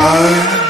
I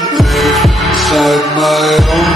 live inside my own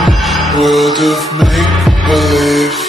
world of make-believe.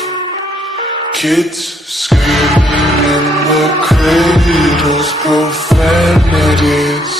Kids screaming in the cradles, profanities.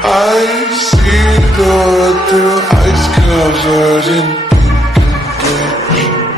I see the world through eyes covered in ink and bleach.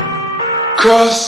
Cross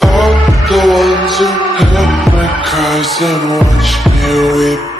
all the ones who heard my cries and watched me weep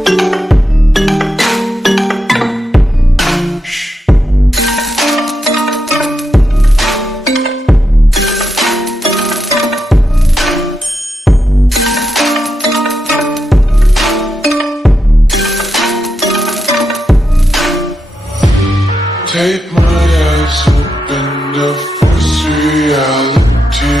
Take my eyes open to force reality.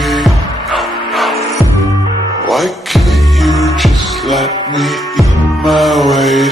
Why can't you just let me eat my way